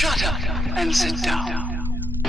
Shut up and sit down.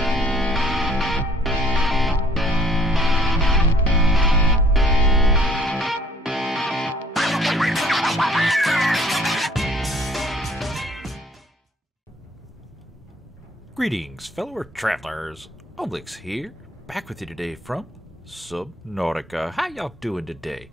Greetings, fellow travelers. Oblyx here, back with you today from Subnautica. How y'all doing today?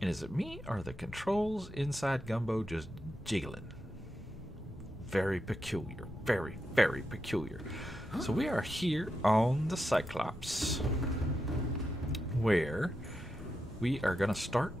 And is it me or the controls inside Gumbo just jiggling? Very peculiar. Very, very peculiar. So we are here on the Cyclops, where we are going to start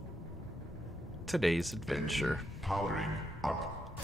today's adventure. Powering up.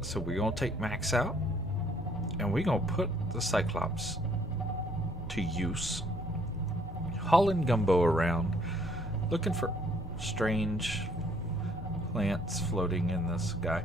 So we're gonna take Max out, and we're gonna put the Cyclops to use, hauling Gumbo around, looking for strange plants floating in the sky,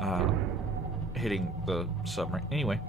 uh, hitting the submarine. Anyway,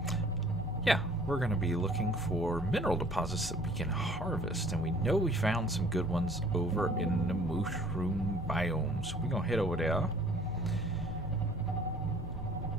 yeah, we're gonna be looking for mineral deposits that we can harvest, and we know we found some good ones over in the mushroom biome. So we're gonna head over there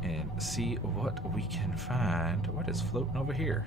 and see what we can find. What is floating over here?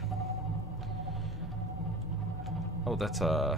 Oh, that's uh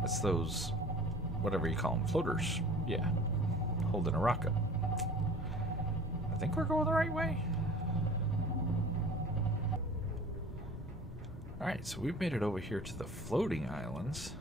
that's those whatever you call them, floaters. Yeah, holding a rocket. I think we're going the right way. All right, so we've made it over here to the floating islands.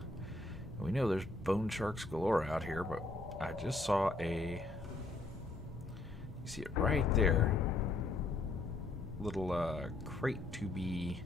We know there's bone sharks galore out here, but I just saw a you see it right there. Little uh, crate to be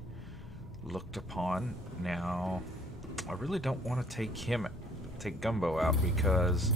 looked upon. Now, I really don't want to take him, take Gumbo out because,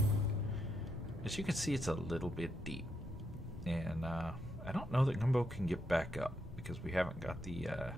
as you can see, it's a little bit deep, and uh, I don't know that Gumbo can get back up because we haven't got the uh,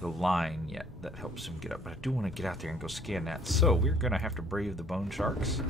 the line yet that helps him get up. But I do want to get out there and go scan that. So we're gonna have to brave the bone sharks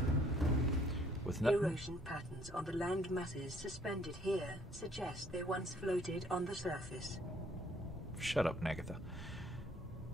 with nothing. Erosion patterns on the land masses suspended here suggest they once floated on the surface. Shut up, Nagatha.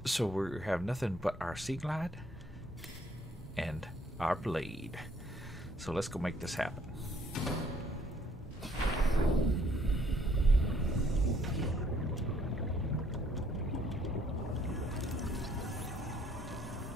So we have nothing but our sea glide and our blade. So let's go make this happen.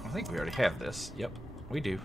I think we already have this. Yep, we do.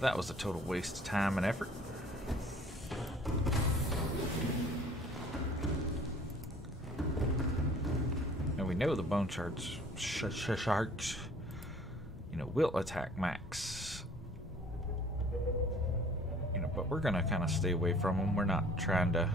That was a total waste of time and effort. And we know the bone sharks, sh sh sharks, you know, will attack Max. You know, but we're gonna kind of stay away from them. We're not trying to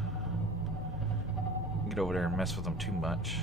get over there and mess with them too much.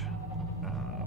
Uh,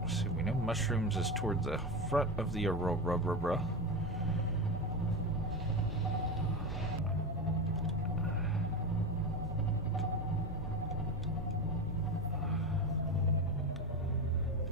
let's see, we know mushrooms is towards the front of the aurora.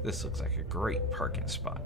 This looks like a great parking spot.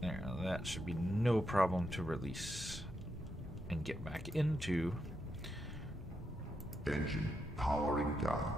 There, that should be no problem to release and get back into. Engine powering down.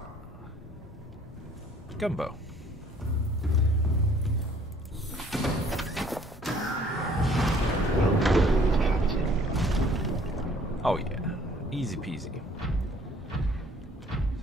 Gumbo. Oh yeah, easy peasy.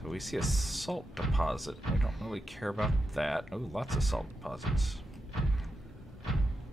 So we see a salt deposit. I don't really care about that. Oh, lots of salt deposits.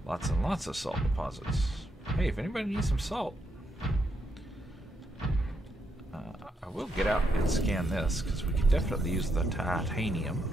Lots and lots of salt deposits. Hey, if anybody needs some salt, uh, I will get out and scan this because we could definitely use the titanium.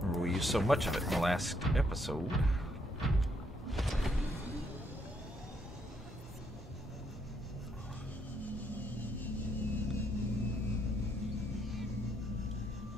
Remember, we used so much of it in the last episode.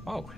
Oh.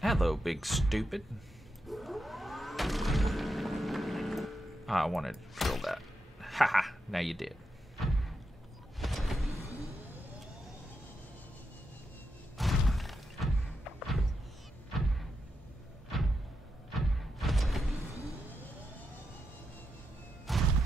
Hello, big stupid. I wanted to drill that. Haha, now you did.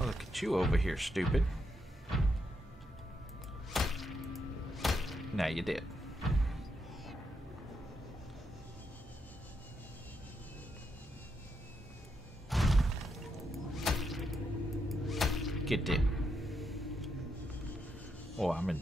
Look at you over here, stupid. Now you did.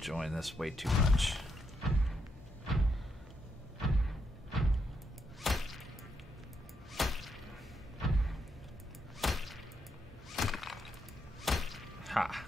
Enjoying this way too much. Ha.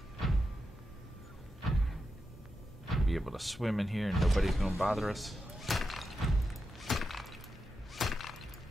Be able to swim in here and nobody's gonna bother us.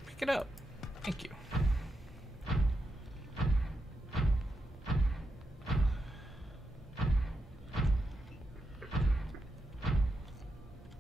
Pick it up. Thank you.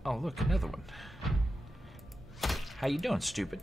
Oh, look, another one. How you doing, stupid?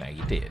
Now you did.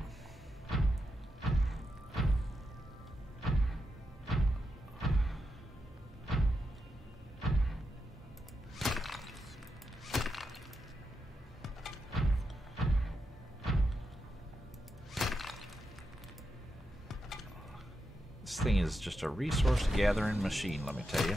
This thing is just a resource gathering machine, let me tell you.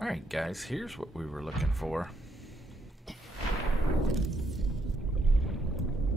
Alright, guys, here's what we were looking for.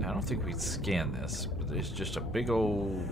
I don't think we'd scan this, but there's just a big old...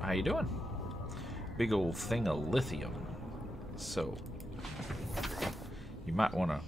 How you doing? Big old thing of lithium. So, you might want to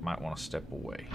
might want to step away.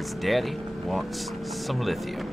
Daddy wants some lithium.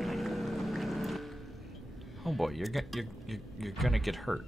Oh boy, you're, you're, you're, you're gonna get hurt.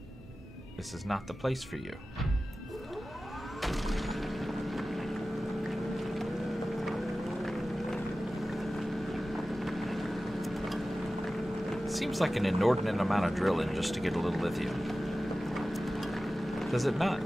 This is not the place for you. Seems like an inordinate amount of drilling just to get a little lithium. Does it not?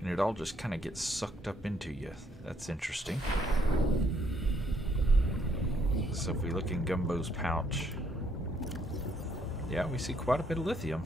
And it all just kind of gets sucked up into you. That's interesting. So if we look in Gumbo's pouch, yeah, we see quite a bit of lithium.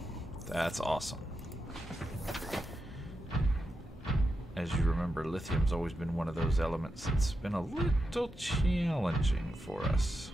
That's awesome. As you remember, lithium's always been one of those elements that's been a little challenging for us.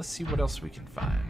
Let's see what else we can find.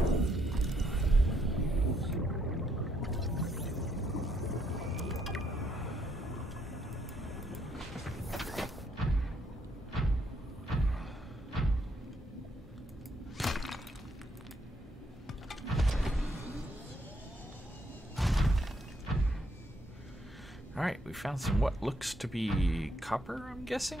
Found some what looks to be copper, I'm guessing?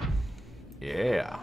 Yeah.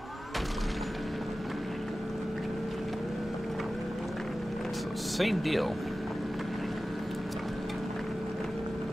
So, same deal.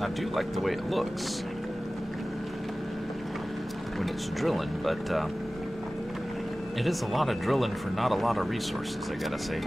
I do like the way it looks when it's drilling, but uh, it is a lot of drilling for not a lot of resources, I gotta say.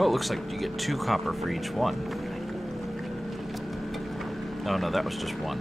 Oh, it looks like you get two copper for each one. Oh no, that was just one.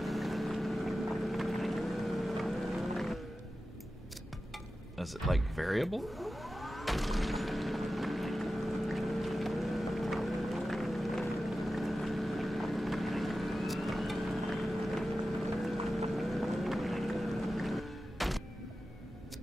Is it like variable?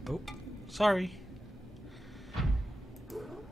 Oh, sorry.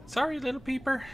Sorry, little peeper.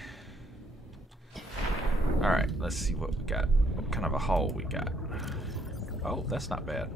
Alright, let's see what we got. What kind of a haul we got. Oh, that's not bad.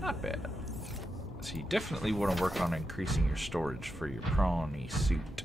Not bad. So you definitely want to work on increasing your storage for your prawny suit.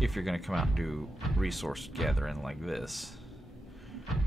If you're going to come out and do resource gathering like this.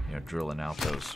You know, drilling out those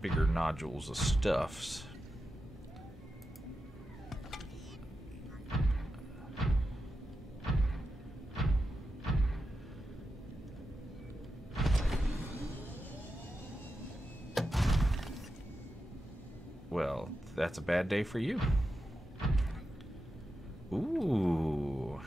bigger nodules of stuffs. Well, that's a bad day for you. Ooh.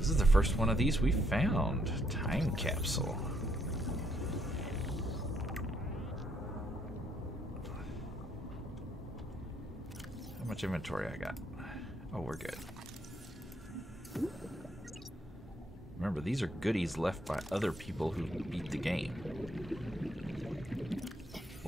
This is the first one of these we found. Time capsule. How much inventory I got? Oh, we're good. Remember, these are goodies left by other people who beat the game.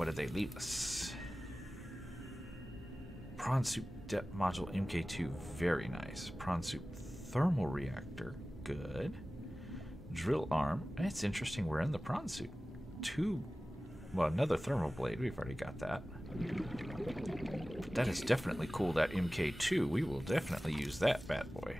What did they leave us? Prawn Suit Depth Module MK2, very nice. Prawn Suit Thermal Reactor, good. Drill Arm, it's interesting we're in the Prawn Suit. Two, well, another Thermal Blade, we've already got that. That is definitely cool, that MK2. We will definitely use that bad boy.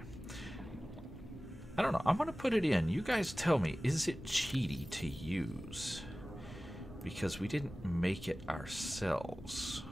I don't know, I'm going to put it in. You guys tell me, is it cheaty to use? Because we didn't make it ourselves.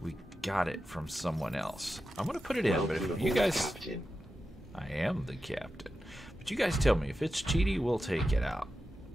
We got it from someone else. I'm going to put it in, but if you guys... I am the captain. But you guys tell me, if it's cheaty, we'll take it out.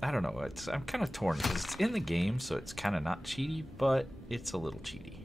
I don't know, it's I'm kind of torn, because it's in the game, so it's kind of not cheaty, but it's a little cheaty.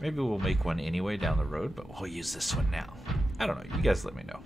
Maybe we'll make one anyway down the road, but we'll use this one now. I don't know, you guys let me know.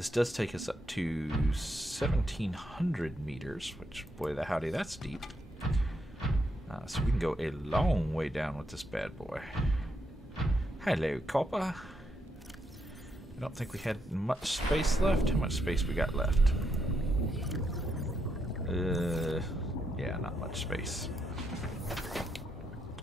This does take us up to 1,700 meters, which, boy, the howdy, that's deep. Uh, so we can go a long way down with this bad boy. Hello, copper. I don't think we had much space left. How much space we got left? Uh, yeah, not much space.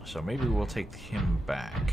So maybe we'll take him back.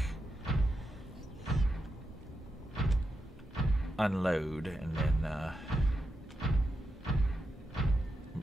Unload and then uh,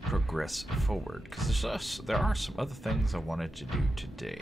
progress forward. Because there are some other things I wanted to do today.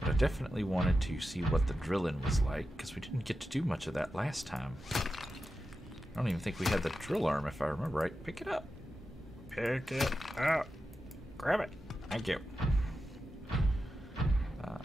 But I definitely wanted to see what the drilling was like, because we didn't get to do much of that last time. I don't even think we had the drill arm, if I remember right. Pick it up. Pick it up. Grab it. Thank you. Uh,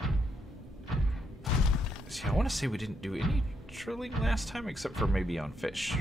see, I want to say we didn't do any drilling last time, except for maybe on fish.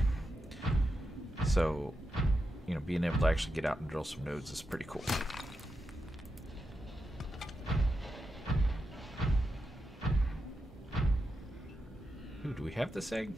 So, you know, being able to actually get out and drill some nodes is pretty cool. Ooh, do we have this egg?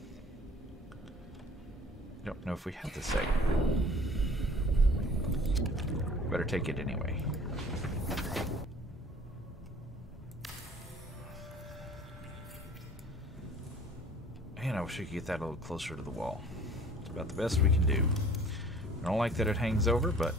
I don't know if we have this egg. Better take it anyway. I wish we could get that a little closer to the wall. It's about the best we can do. I don't like that it hangs over, but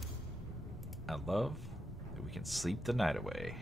I love that we can sleep the night away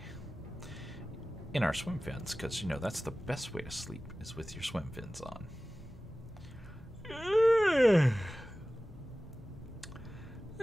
in our swim fins, because, you know, that's the best way to sleep, is with your swim fins on.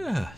Ah,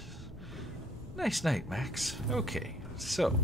nice night, Max. Okay, so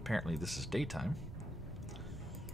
apparently this is daytime.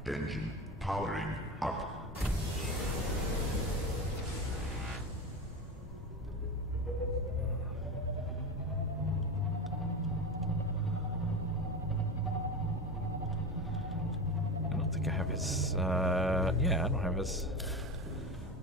Engine powering up. I don't think I have his, uh, yeah, I don't have his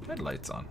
headlights on.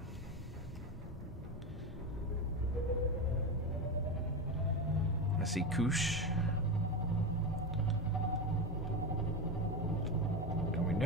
I see Koosh.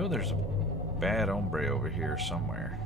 Know there's a bad hombre over here somewhere.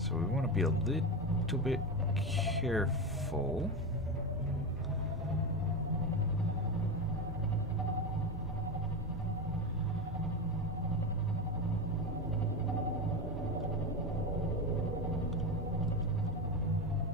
So we want to be a little bit careful.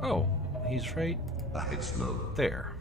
Oh, he's right slow. there.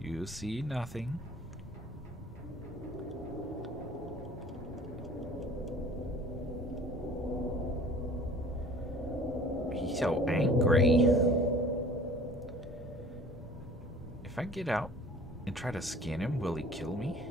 You see nothing. He's so angry. If I get out and try to scan him, will he kill me?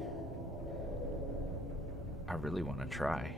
I really want to try.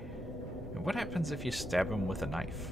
And what happens if you stab him with a knife?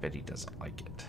Bet he doesn't like it.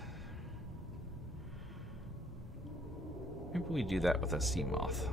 Maybe we do that with a sea moth.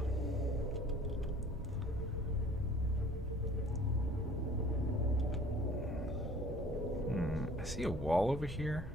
Hmm, I see a wall over here.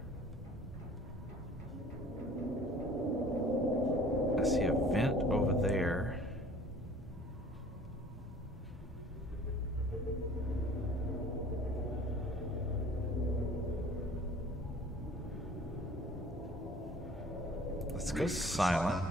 I see a vent over there. Let's go silent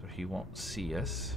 so he won't see us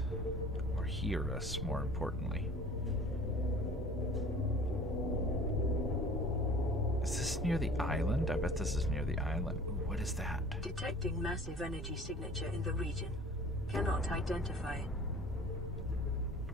or hear us, more importantly. Is this near the island? I bet this is near the island. Ooh, what is that? Detecting massive energy signature in the region. Cannot identify.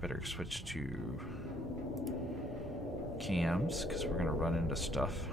Better switch to cams because we're gonna run into stuff.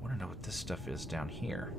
Want to know what this stuff is down here?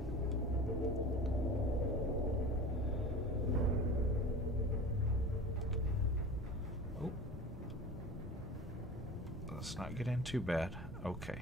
Get in too bad. Okay.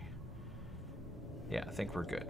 Yeah, I think we're good.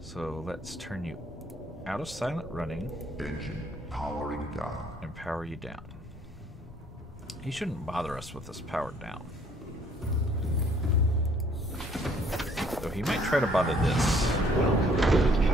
So let's turn you out of silent running Engine powering down. and power you down. He shouldn't bother us with this powered down. Though he might try to bother this.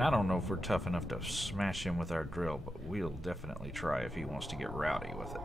And I don't know if we're tough enough to smash him with our drill, but we'll definitely try if he wants to get rowdy with it.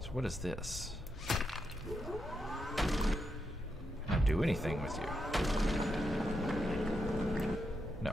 So what is this? Can I do anything with you? No.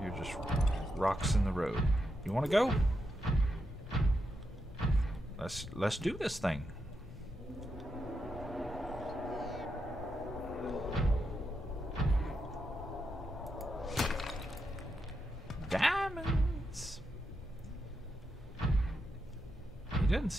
You're just rocks in the road. You want to go? Let's let's do this thing.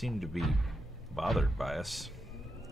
Seem to be bothered by us.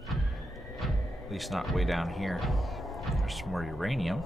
At least not way down here. There's some more uranium.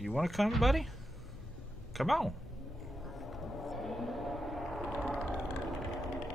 You want to come, buddy? Come on.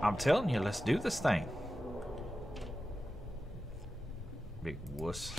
I'm telling you, let's do this thing. Big wuss.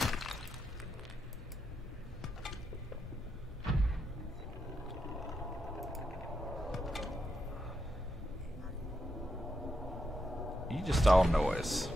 You just all us.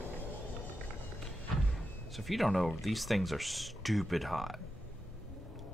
So if you don't know, these things are stupid hot.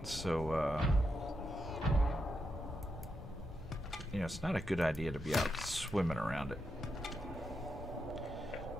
So, uh... You know, it's not a good idea to be out swimming around it.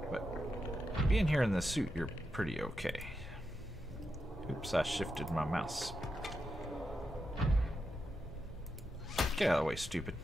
But being here in this suit, you're pretty okay. Oops, I shifted my mouse. Get out of the way, stupid.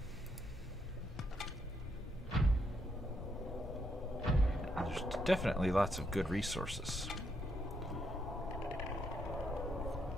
There's definitely lots of good resources.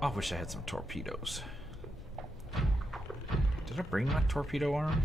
I wish I had some torpedoes. Did I bring my torpedo arm?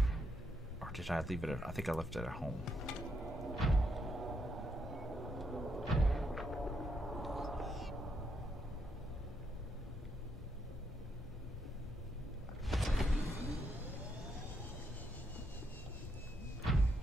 Or did I leave it at, I think I left it at home.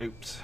Oops.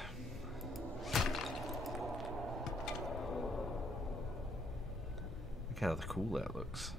Look how cool that looks.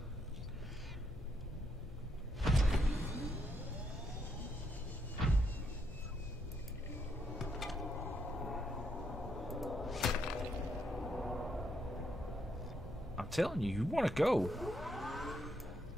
telling you, you want to go.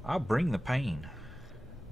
I'll bring the pain.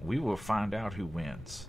We will find out who wins.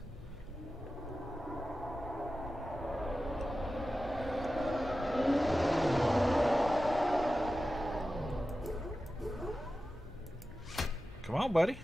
Come on, buddy.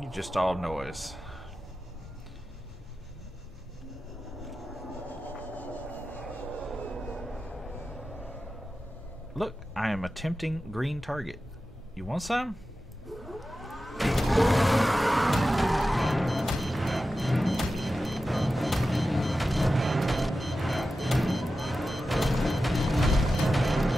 You just all noise. I am attempting green target. You want some?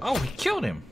Oh, he killed him.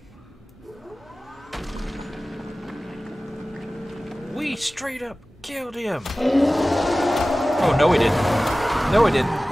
We straight up killed him. Oh, no, he didn't. No, he didn't.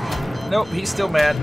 Nope, he's still mad.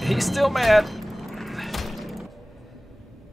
He's still mad.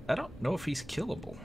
I don't know if he's killable.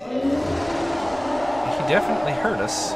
He definitely hurt us.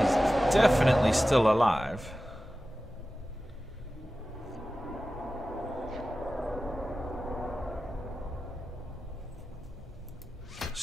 He's definitely still alive.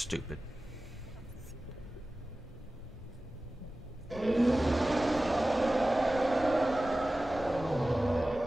Stupid.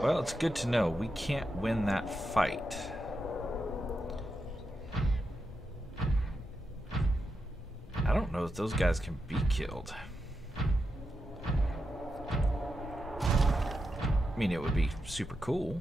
Well, it's good to know we can't win that fight. I don't know if those guys can be killed. I mean, it would be super cool.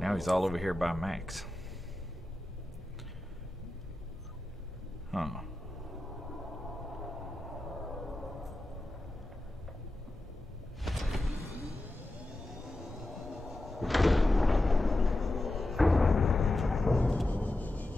Now he's all over here by Max. Huh.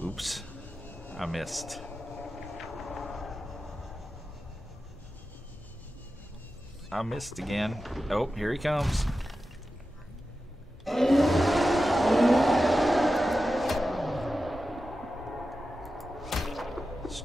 Oops. I missed. I missed again. Oh, here he comes.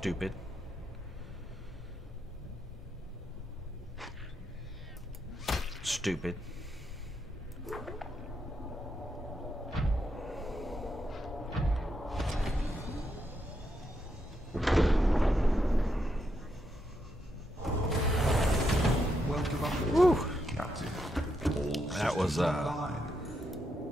Stupid. Stupid.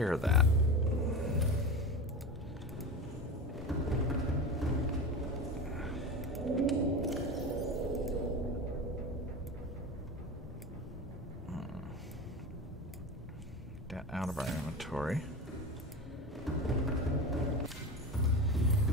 Repair that. That out of our inventory.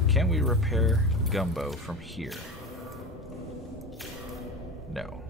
Can we repair Gumbo from here? No.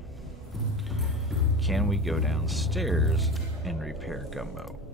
Can we go downstairs and repair Gumbo?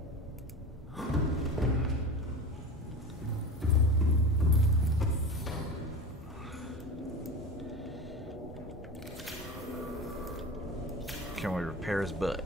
Can we repair his butt?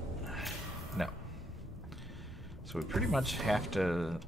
No. So we pretty much have to...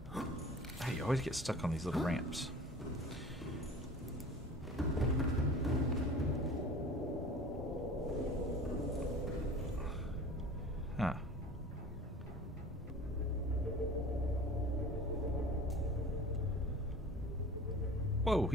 Hey, you always get stuck on these little ramps.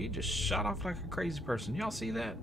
He just shot off like a crazy person. Y'all see that?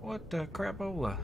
What the crapola?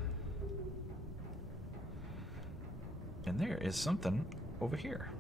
And there is something over here.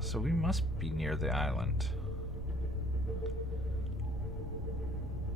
So we must be near the island.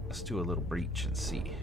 Let's do a little breach and see.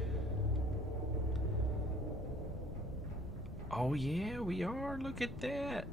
Oh yeah, we are. Look at that.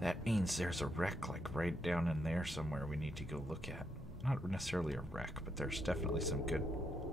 That means there's a wreck like right down in there somewhere we need to go look at. Not necessarily a wreck, but there's definitely some good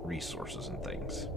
resources and things.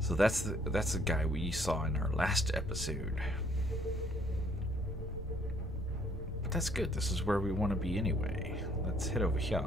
So that's the that's the guy we saw in our last episode. But that's good. This is where we want to be anyway. Let's head over here.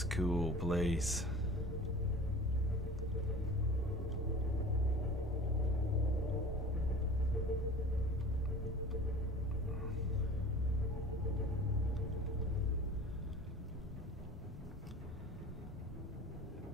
This cool place.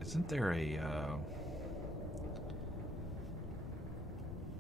Isn't there a uh,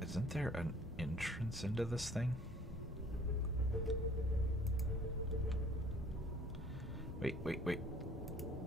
Isn't there an entrance into this thing? Wait, wait, wait.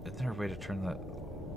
Isn't there a way to turn the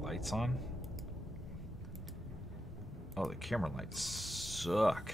lights on? Oh, the camera lights suck.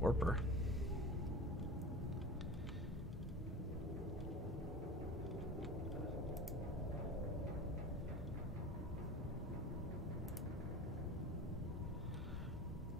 Warper.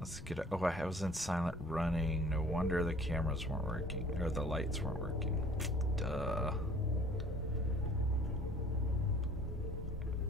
Let's get it. Oh, I was in silent running. No wonder the cameras weren't working, or the lights weren't working. Duh.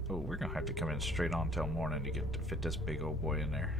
Oh, we're gonna have to come in straight on till morning to get to fit this big old boy in there.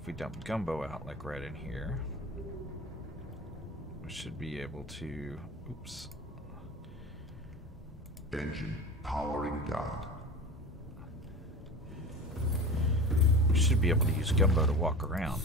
If we dump Gumbo out like right in here, we should be able to. Oops. Engine powering down. We should be able to use Gumbo to walk around.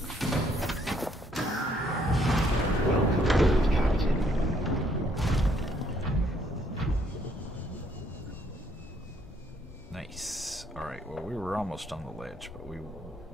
Nice. All right. Well, we were almost on the ledge, but we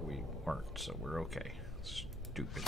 we weren't, so we're okay. Stupid.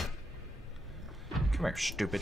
Come here, stupid.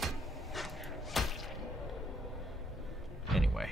Anyway.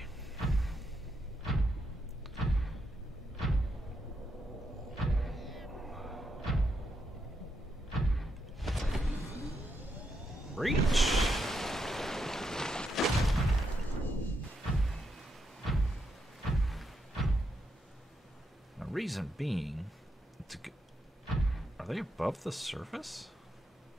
Reach. The reason being, are they above the surface?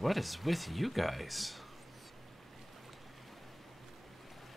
What is with you guys?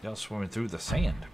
Y'all swimming through the sand.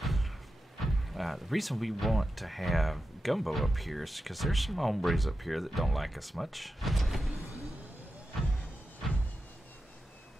Uh, the reason we want to have Gumbo up here is because there's some hombres up here that don't like us much.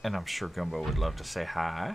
And I'm sure Gumbo would love to say hi.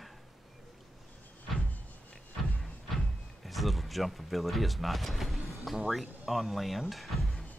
His little jump ability is not great on land.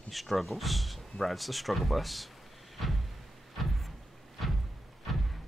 He struggles, rides the struggle bus.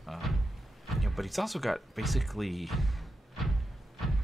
Um, yeah, but he's also got basically.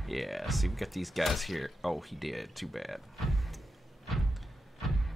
Yeah, see, we got these guys here. Oh, he did. Too bad.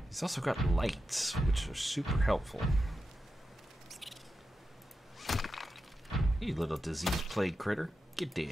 He's also got lights, which are super helpful. You little disease plague critter. Get dead.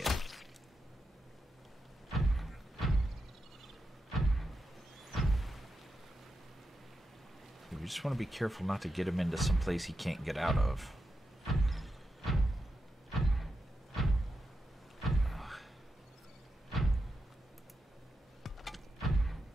We just want to be careful not to get him into some place he can't get out of.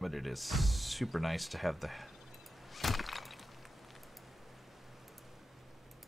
But it is super nice to have the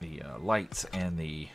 the uh, lights and the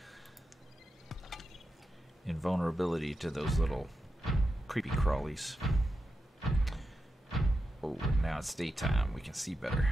invulnerability to those little creepy crawlies. Oh, now it's daytime. We can see better.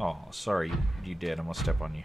Oh, sorry, you, did. I'm gonna step on you.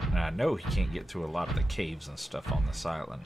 And I know he can't get through a lot of the caves and stuff on this island.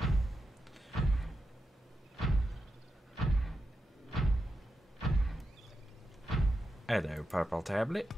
Hello, purple tablet.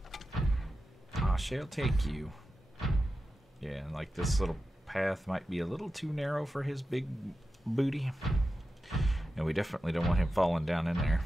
I shall take you. Yeah, and like this little path might be a little too narrow for his big booty. And we definitely don't want him falling down in there.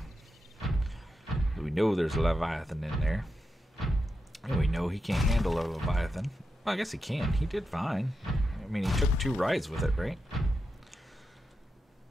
We know there's a Leviathan in there. And we know he can't handle a Leviathan. Well, I guess he can. He did fine. I mean, he took two rides with it, right?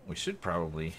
We should probably...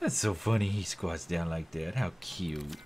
That's so funny he squats down like that. How cute.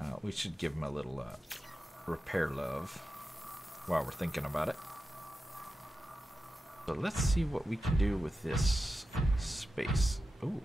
Uh, we should give him a little uh, repair love while we're thinking about it. But let's see what we can do with this space. Ooh.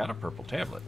Got a purple tablet.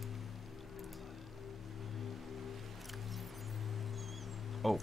Oh.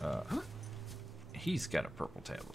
Uh, he's got a purple tablet.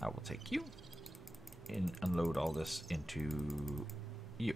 I will take you and unload all this into you.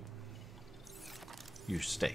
You stay.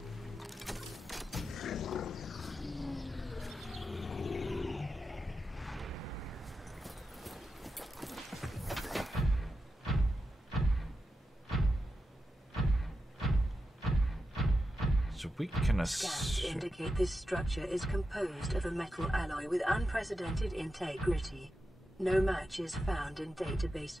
So we can assume... indicate this structure is composed of a metal alloy with unprecedented integrity. No match is found in database.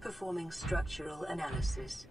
Performing structural analysis.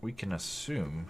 we can assume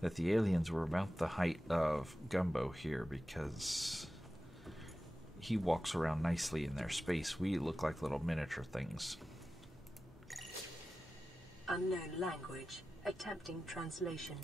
that the aliens were about the height of Gumbo here because he walks around nicely in their space. We look like little miniature things. Unknown language. Attempting translation.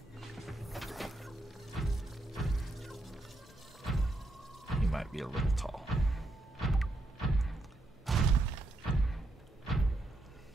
He might be a little tall.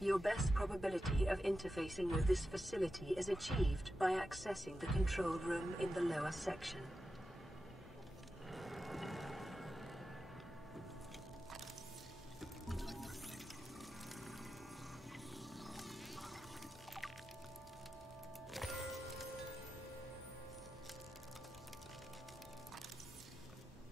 Your best probability of interfacing with this facility is achieved by accessing the control room in the lower section.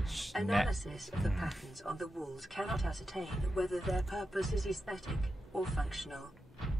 How did sh- Na- Analysis of the patterns on the walls cannot ascertain whether their purpose is aesthetic or functional.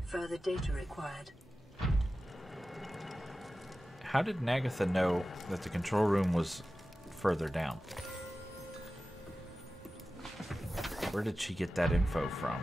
Further data required. How did Nagatha know that the control room was further down? Where did she get that info from?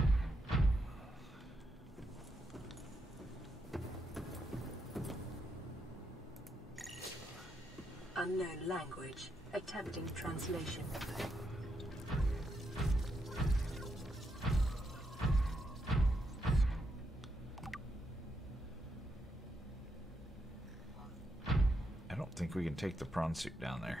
Prawn suit down there.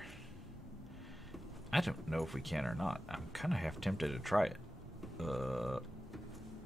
I don't know if we can or not. I'm kind of half tempted to try it. Uh,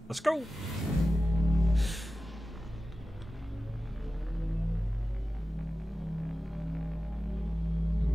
let's go.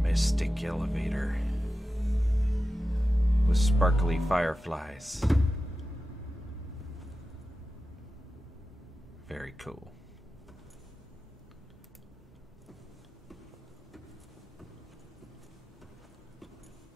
Mystic elevator with sparkly fireflies. Very cool.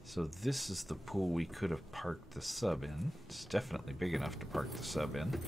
So this is the pool we could have parked the sub in. It's definitely big enough to park the sub in.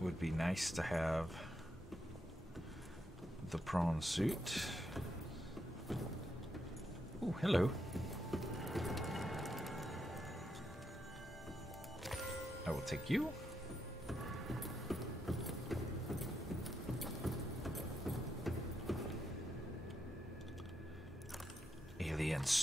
Would be nice to have the prawn suit. Oh, hello. I will take you.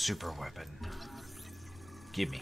Super weapon. Gimme.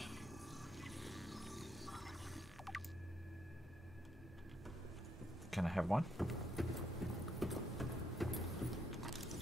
Can I have one?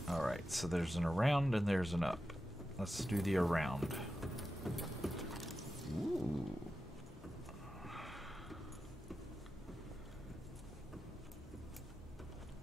Alright, so there's an around and there's an up. Let's do the around. Ooh.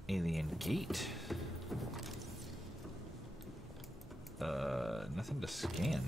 Alien gate. Uh, nothing to scan.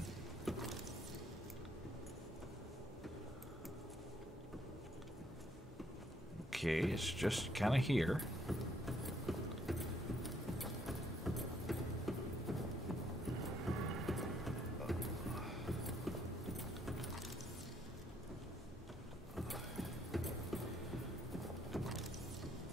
Okay, it's just kind of here.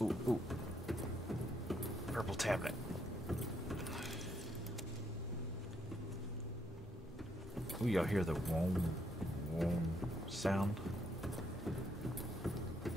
Ooh, ooh. Purple tablet. Ooh, y'all hear the wom wom sound?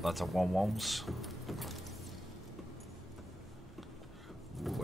Lots of wom woms.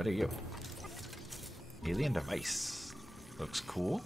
Are you? Alien device. Looks cool.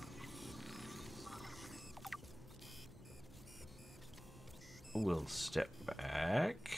We'll step back.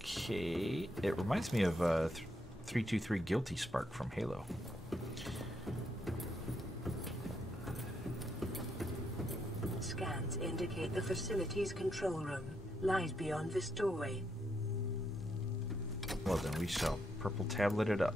Okay. It reminds me of uh, th 323 Guilty Spark from Halo. Scans indicate the facility's control room lies beyond this doorway. Well, then we shall purple tablet it up.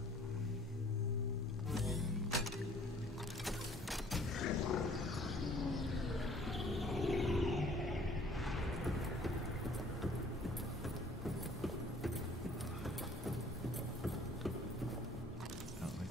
I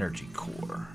Energy core.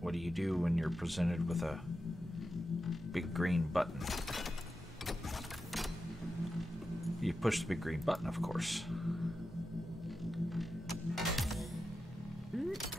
What do you do when you're presented with a big green button? You push the big green button, of course.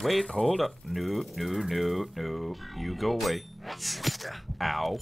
Wait, hold up. No, no, no, no. You go away. Ow.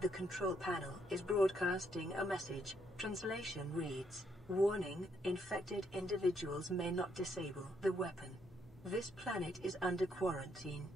The control panel is broadcasting a message. Translation reads, Warning, infected individuals may not disable the weapon. This planet is under quarantine.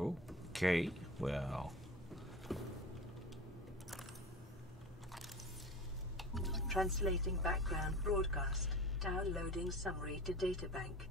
Okay, well. Translating background broadcast. Downloading summary to databank.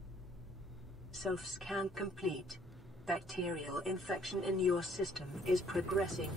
Self-scan complete. Bacterial infection in your system is progressing.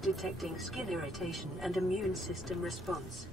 Detecting skin irritation and immune system response.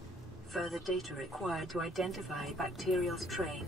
Further data required to identify bacterial strain.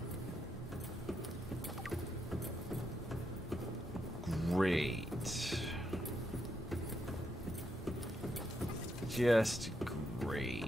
Great. Just great.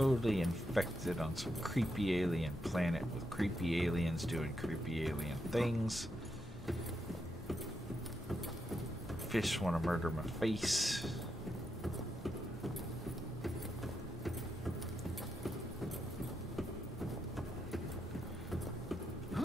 Totally infected on some creepy alien planet with creepy aliens doing creepy alien things. Fish want to murder my face.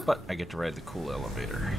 But I get to ride the cool elevator.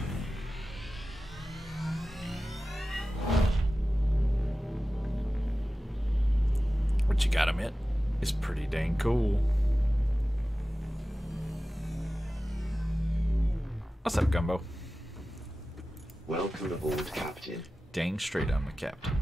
Dang straight I'm the captain.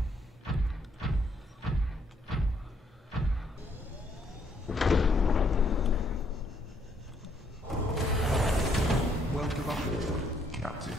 Welcome aboard, Captain.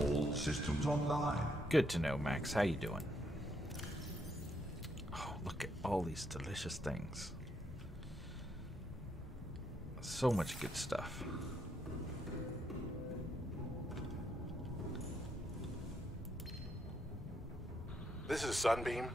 All systems online. Good to know, Max. How you doing? Oh, look at all these delicious things. So much good stuff. This is Sunbeam.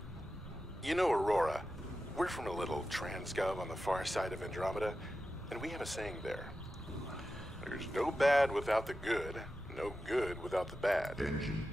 You know Aurora. We're from a little transgov on the far side of Andromeda, and we have a saying there. There's no bad without the good, no good without the bad.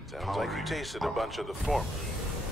Sounds like you tasted a bunch of the former.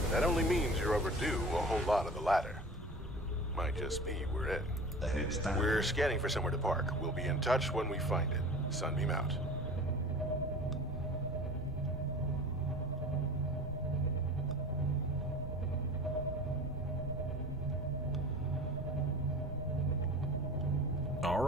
But that only means you're overdue a whole lot of the latter. Might just be we're in. We're scanning for somewhere to park. We'll be in touch when we find it. Sunbeam out.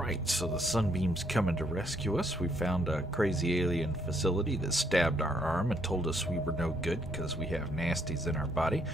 All right, so the Sunbeam's coming to rescue us. We found a crazy alien facility that stabbed our arm and told us we were no good because we have nasties in our body.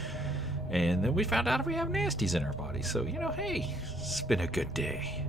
And then we found out if we have nasties in our body. So, you know, hey, it's been a good day.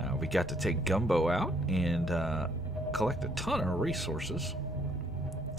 Uh, we got to take Gumbo out and uh, collect a ton of resources.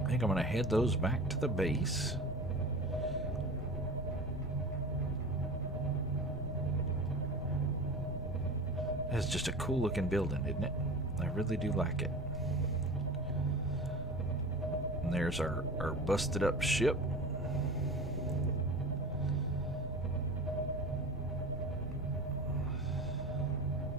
I think I'm going to head those back to the base. It's just a cool looking building, isn't it? I really do like it. And there's our, our busted up ship.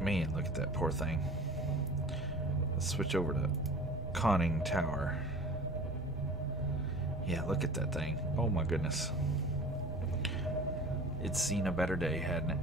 Man, look at that poor thing. Let's switch over to conning tower. Yeah, look at that thing. Oh my goodness. It's seen a better day, hadn't it?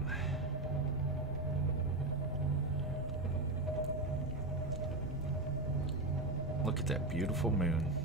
Look at that beautiful moon.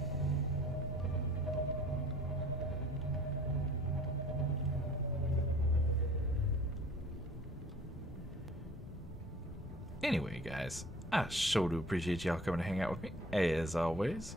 Anyway, guys, I sure do appreciate y'all coming to hang out with me, as always,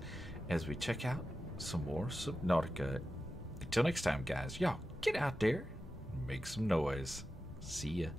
as we check out some more Subnautica. Until next time, guys, y'all get out there make some noise. See ya.